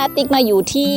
นะคะติ๊กมาอยู่ที่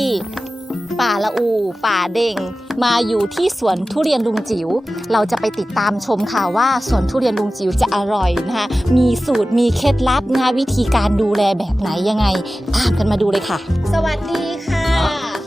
ป่าละอู ป่าเด่ง มาอยู่ที่สวนทุเรียนลุงจิ๋ว เราจะไปติดตามชมค่ะว่าสวนทุเรียนลุงจิ๋วจะอร่อยนะคะมีสูตรมีเคล็ดลับนะคะวิธีการดูแลแบบไหนยังไงตามกันมาดูเลยค่ะ สวัสดีค่ะ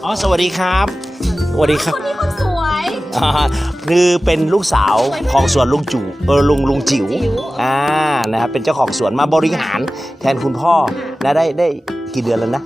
อ๋อสวัสดีครับสวัสดีครับคนนี้คนสวยอ่าคือเป็นลูกสาวของสวนลุงจู่เออลุงลุงจิ๋วจิ๋วอ่านะครับเป็นเจ้าของสวนมาบริหารแทนคุณพ่อนะได้ได้กี่เดือนแล้วนะ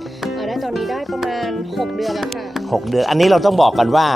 เอ่อได้ตอนนี้ได้ประมาณ 6 เดือนแล้วค่ะหกเดือน อันนี้เราต้องบอกกันว่า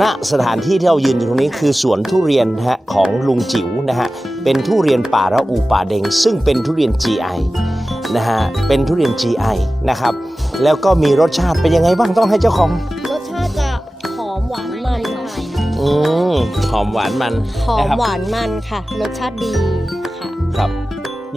ณสถานที่ที่เรายืนอยู่ตรงนี้คือสวนทุเรียนนะฮะของลุงจิ๋วนะฮะ เป็นทุเรียนป่าระอูป่าเดง ซึ่งเป็นทุเรียน GI นะฮะ เป็นทุเรียน GI นะครับ แล้วก็มีรสชาติเป็นยังไงบ้างต้องให้เจ้าของ รสชาติจะหอมหวานมันค่ะอืมหอมหวานมันหอมนะครับหวานมันค่ะ รสชาติดีค่ะ ครับ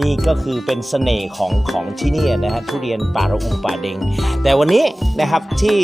นี่ก็คือเป็นเสน่ห์ของของที่นี่นะฮะทุเรียนป่าระอูป่าเดง แต่วันนี้นะครับที่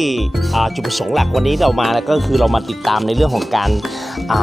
จุดประสงค์หลักวันนี้เรามาก็คือเรามาติดตามในเรื่องของการ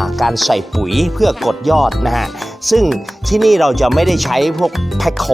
าการใส่ปุ๋ยเพื่อกดยอดนะฮะซึ่งที่นี่เราจะไม่ได้ใช้พวกแพคโค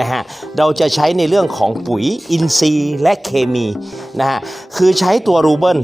นะฮะเราจะใช้ในเรื่องของปุ๋ยอินทรีย์และเคมีนะฮะคือใช้ตัวรูเบิล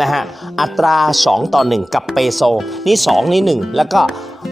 นะฮะอัตรา 2 ต่อ 1 กับเปโซ นี่ 2 นี่ 1 แล้วก็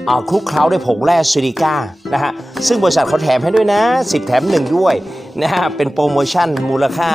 อ่าคลุกเคล้าด้วยผงแร่ซิลิก้านะฮะซึ่งบริษัทเขาแถมให้ด้วยนะ 10 แถม 1 ด้วยนะฮะเป็นโปรโมชั่นมูลค่า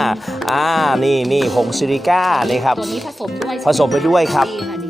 อ่านี่นี่ผงซิลิก้านี่ครับตัวนี้ผสมด้วยผสมไปด้วยครับดีค่ะดี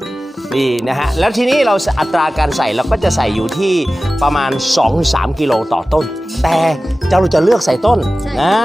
นี่นะฮะแล้วทีนี้เราอัตราการใส่เราก็จะใส่อยู่ที่ประมาณ 2-3 กิโลต่อต้น แต่เจ้าเราจะเลือกใส่ต้นนะ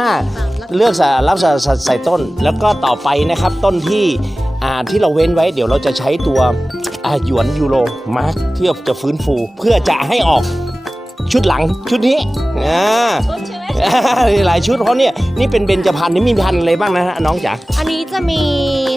เลือกใส่รับใส่ใส่ใส่ต้นแล้วก็ต่อไปนะครับต้นที่ อ่าที่เราเว้นไว้เดี๋ยวเราจะใช้ตัวอ่าหยวนยูโรมาร์คที่จะฟื้นฟู เพื่อจะให้ออกชุดหลังชุดนี้อ่าต้นใช่ไหมหลายชุดเพราะเนี่ยนี่เป็นเบญจพรรณนี่มีพันธุ์อะไรบ้างนะฮะน้องจ๋าอันนี้จะมี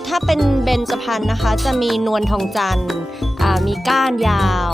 ถ้าเป็นเบญจพรรณนะคะ จะมีนวลทองจันทร์อ่ามีก้านยาว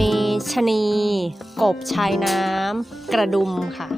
มีชะนี กบชายน้ำกระดุมค่ะ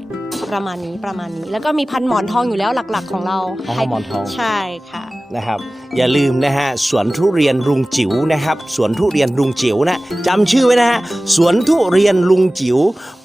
ประมาณนี้ประมาณนี้ แล้วก็มีพันหมอนทองอยู่แล้วหลักๆของเราอ๋อให้หมอนทอง ใช่ค่ะ นะครับอย่าลืมนะฮะสวนทุเรียนลุงจิ๋วนะครับสวนทุเรียนลุงจิ๋วนะจำชื่อไว้นะฮะสวนทุเรียนลุงจิ๋ว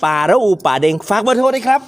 ป่าระอูป่าเดงฝากเบอร์โทรด้วยครับ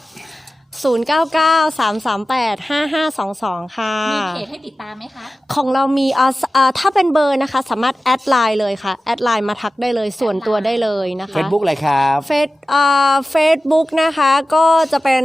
0993385522 ค่ะ มีเพจให้ติดตามไหมคะ ของเรามีอ่าสอ่าถ้าเป็นเบอร์นะคะ สามารถแอดไลน์เลยค่ะ แอดไลน์มาทักได้เลยส่วนตัวได้เลยนะคะ Facebook อะไรครับ เฟซอ่าเฟซบุ๊กนะคะก็จะเป็น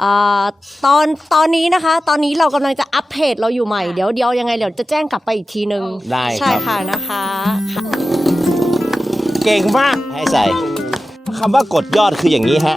อ่าตอนตอนนี้นะคะ ตอนนี้เรากำลังจะอัปเพจเราอยู่ใหม่ เดี๋ยวเดี๋ยวยังไงเดี๋ยวจะแจ้งกลับไปอีกทีนึง ได้ใช่ครับค่ะนะคะค่ะ เก่งมาก ให้ใส่คำว่ากดยอดคืออย่างนี้ฮะ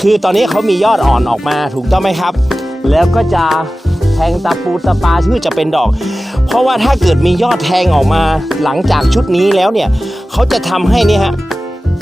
คือตอนนี้เขามียอดอ่อนออกมาถูกต้องไหมครับ แล้วก็จะแทงตะปูตะปาชื่อจะเป็นดอก เพราะว่าถ้าเกิดมียอดแทงออกมาหลังจากชุดนี้แล้วเนี่ยเขาจะทำให้นี่ฮะ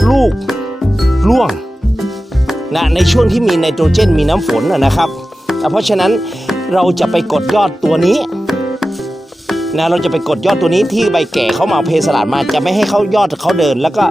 ลูกร่วงนะในช่วงที่มีไนโตรเจนมีน้ำฝนนะครับ เพราะฉะนั้นเราจะไปกดยอดตัวนี้นะเราจะไปกดยอดตัวนี้ที่ใบแก่เขามาเอาเพสลัดมาจะไม่ให้เขายอดเขาเดิน แล้วก็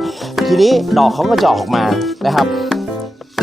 ทีนี้ดอกเขาก็จะออกมานะครับ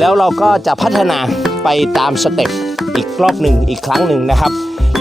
แล้วเราก็จะพัฒนาไปตามสเต็ปอีกรอบหนึ่งอีกครั้งหนึ่งนะครับ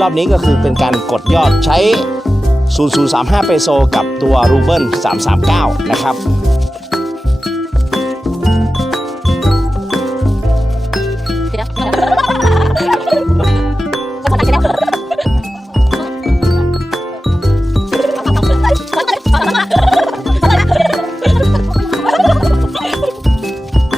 รอบนี้ก็คือเป็นการกดยอดใช้ 0035 เปโซกับตัวรูเบิล339 นะครับ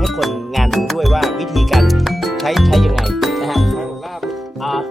ให้คนงานดูด้วยว่าวิธีการใช้ใช้ยังไงนะฮะ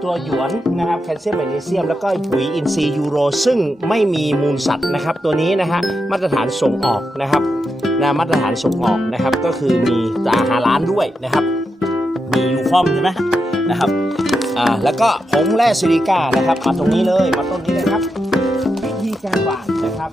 ตัวหยวนนะครับแคลเซียมแมกนีเซียม แล้วก็ปุ๋ยอินทรีย์ยูโร ซึ่งไม่มีมูลสัตว์นะครับ ตัวนี้นะฮะมาตรฐานส่งออกนะครับนะมาตรฐานส่งออกนะครับ ก็คือมีตราฮาล้านด้วยนะครับ มียูฟอมใช่ไหมนะครับอ่าแล้วก็ผงแร่ซิลิก้านะครับ มาตรงนี้เลยมาต้นนี้เลยครับวิธีการหว่านนะครับ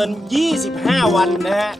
15วันนะฮะ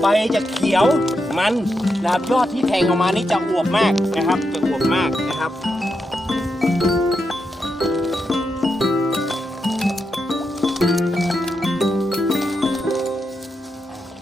ใบจะเขียวมันนะครับยอดที่แทงออกมานี่จะอวบมากนะครับ จะอวบมากนะครับ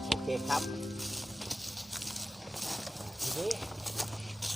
โอเคครับทีนี้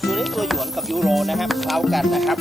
ตัวนี้ตัวหยวนกับยูโรนะครับเคล้ากันนะครับ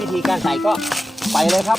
วิธีการใส่ก็ไปเลยครับ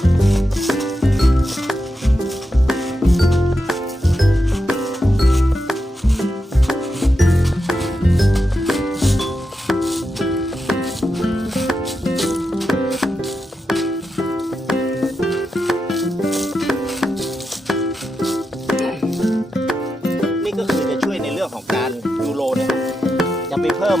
จะไปเพิ่ม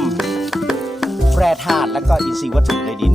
แร่ธาตุและก็อินทรีย์วัตถุในดิน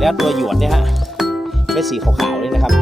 แล้วตัวหยวนเนี่ยฮะเม็ดสีขาวๆนี่นะครับ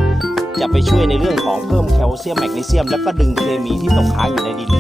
จะไปช่วยในเรื่องของเพิ่มแคลเซียมแมกนีเซียม แล้วก็ดึงเคมีที่ตกค้างอยู่ในดิน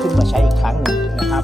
ขึ้นมาใช้อีกครั้งหนึ่งนะครับ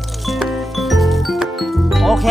โอเค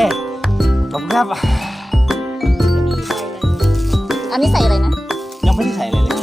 ขอบคุณครับไม่มีใบเลยอันนี้ใส่อะไรนะ ยังไม่ได้ใส่อะไรเลย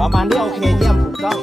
ประมาณนี้โอเคเยี่ยมถูกต้อง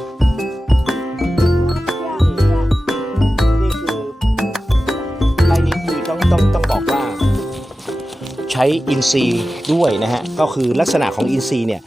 ช้อินทรีย์ด้วยนะฮะก็คือลักษณะของอินทรีย์เนี่ย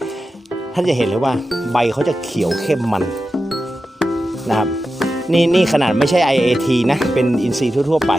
ท่านจะเห็นเลยว่าใบเขาจะเขียวเข้มมันนะครับนี่นี่ขนาดไม่ใช่ IAT นะเป็นอินทรีย์ทั่ว ๆ ไป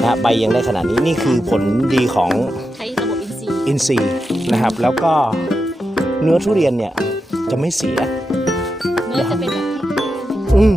นะฮะใบยังได้ขนาดนี้นี่คือผลดีของใช้ระบบอินทรีย์อินทรีย์นะครับ แล้วก็เนื้อทุเรียนเนี่ยจะไม่เสียเนื้อจะเป็นแบบแห้งๆไหมคะอืม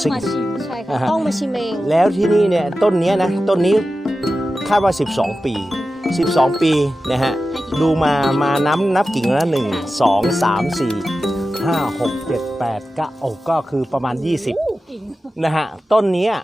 อยู่แล้วใช่ต้องซึ่งมาชิมใช่อ่าค่ะฮะ ต้องมาชิมเองแล้วที่นี่เนี่ยต้นเนี้ยนะต้นนี้คาดว่า 12 ปี 12 ปีนะฮะดูมามาน้ำนับกิ่งแล้วหนึ่งสองสามสี่ห้าหกเจ็ดแปดเก้าโอ้ก็คือประมาณ20นะฮะต้นเนี้ย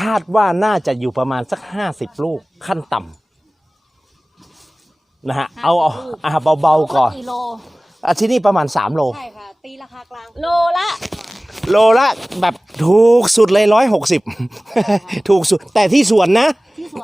คาดว่าน่าจะอยู่ประมาณสัก 50 ลูกขั้นต่ำนะฮะเอาเอาอะเบาๆก่อนกิโลอะที่นี่ประมาณ 3 โล ใช่ค่ะ ตีราคา กลาง โลละ โลละแบบถูกสุดเลยร้อยหกสิบถูกสุด แต่ที่สวนนะ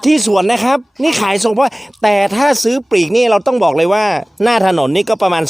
ที่สวนนะครับ นี่ขายส่งเพราะแต่ถ้าซื้อปลีกนี่เราต้องบอกเลยว่า หน้าถนนนี่ก็ประมาณ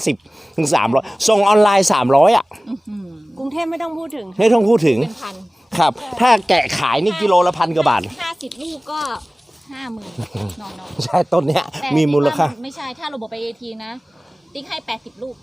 250ถึง300ส่งออนไลน์ 300 อะ กรุงเทพไม่ต้องพูดถึงไม่ต้องพูดถึงเป็นพันครับ ถ้าแกะขายนี่กิโลละพันกว่าบาท ห้าสิบลูกก็ห้าหมื่นนอนๆใช่ต้นเนี้ยแต่มีมูลค่า ไม่ใช่ถ้าระบบไปเอทีนะ ติ๊กให้แปดสิบลูก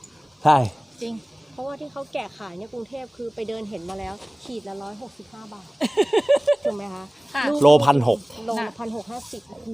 ใช่ จริงเพ ราะว่าที่เขาแกะขายเนี่ยกรุงเทพคือไปเดินเห็นมาแล้วขีดละร้อยหกสิบห้าบาทถูกไหมคะค่ะลูกโลพันหก โลละพันหกห้าสิบโอ้โห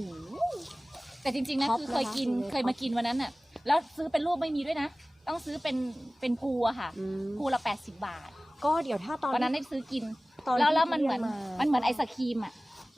แต่จริงๆนะท็อปคือเคยกินนะคะ เคยมากินวันนั้นน่ะ แล้วซื้อเป็นลูกไม่มีด้วยนะ ต้องซื้อเป็นเป็นภูอะค่ะอืมภูละแปดสิบบาทก็เดี๋ยวถ้าตอนวันนั้นได้ซื้อกิน ตอนแล้วแล้วที่มันเหมือนรียามันเหมือนไอศครีมอะ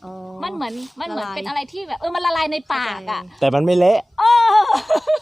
อ๋อ มันเหมือนมันเหมือนละลาย เป็นอะไรที่แบบเออมันละลายในปากอะแต่มันไม่เละ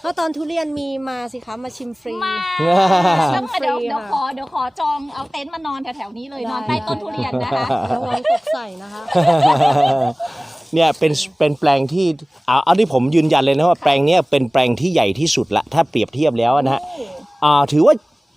ก็ตอนทุเรียนมีมาสิคะมาชิมฟรี มาว้าวแล้วเดี๋ยวฟรีเดี๋ยวค่ะขอเดี๋ยวขอจองเอาเต็นท์มานอนแถวๆนี้เลยได้ นอนใต้ต้นทุเรียนนะคะระวังตกใส่นะคะ เนี่ยเป็นเป็นแปลงที่เอาเอาที่ผมยืนยันเลยนะว่าแปลงเนี้ยเป็นแปลงที่ใหญ่ที่สุดละถ้าเปรียบเทียบแล้วนะฮะอ่าถือว่า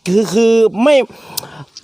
คือคือไม่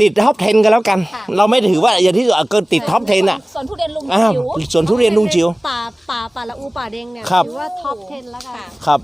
ติดท็อป10กันแล้วกัน ค่ะ เราไม่ถือว่าอย่างที่สุดอะเกินติดท็อป10อะ สวนทุเรียนลุงอ้าวจิ๋วสวนทุเรียนลุงจิ๋วป่าป่าป่าละอูป่าเด้งเนี่ยครับ ถือว่าท็อป 10 แล้วกันค่ะครับ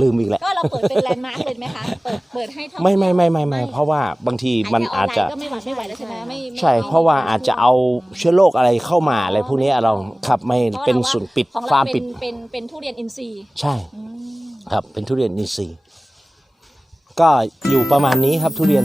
ลืมอีกแล้วก็เราเปิดเป็นแลนด์มาร์คเลยไหมคะ เปิดเปิดให้ท่องไม่ไม่ไม่ไม่ไม่เพราะว่าบางทีมันอาจจะขยแค่ออนไลน์ก็ไม่ไหวไม่ไหวแล้วใช่ไหมไม่ไม่ใช่ เพราะว่าอาจจะเอาเชื้อโรคอะไรเข้ามาอะไรพวกนี้เราครับไม่เป็นศูนย์ปิดของฟาเราร์มเป็ปินดเป็นเป็นทุเรียนอินทรีย์ใช่ อืม ครับ เป็นทุเรียนอินทรีย์ ก็อยู่ประมาณนี้ครับทุเรียน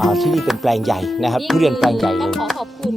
อ่าที่นี่เป็นแปลงใหญ่นะครับ ทุเรียนแปลงใหญ่เลต้องยขอขอบคุณ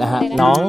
นะฮะเลยน้อง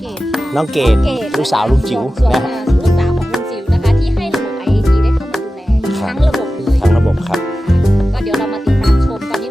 เกรดน้องเกดเกดลูกสาวลุงจิ๋วส่วนนะฮะลูกสาวของลุงจิ๋วนะคะที่ให้ระบบ IAT ได้เข้ามาดูแลครับทั้งระบบเลยทั้งระบบครับก็เดี๋ยวเรามาติด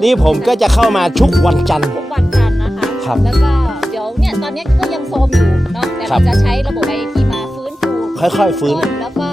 นี่ผมก็จะเข้ามาทุกวันจันทร์ทุกวันจันทร์นะคะครับแล้วก็เดี๋ยวเนี่ยตอนนี้ก็ยังโซมอยู่เนาะแต่ครัเราบจะใช้ระบบไอทีมาฟื้นฟูค่อย ๆ ฟื้นต้นแล้วก็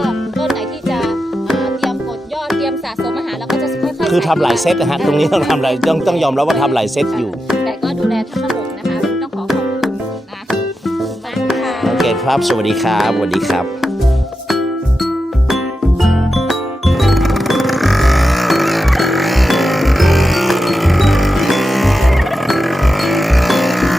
สะสมอาหารเราก็จะค่อยๆคือใส่ทำหลายเซตนะฮะตรงนี้ต้องทำหลายต้องต้องยอมรับว่าทำหลายเซตอยู่ แต่ก็ดูแลทั้งระบบนะคะต้องขอขอบคุณนะขอบคุณมากค่ะ โอเคครับ สวัสดีครับสวัสดีครับ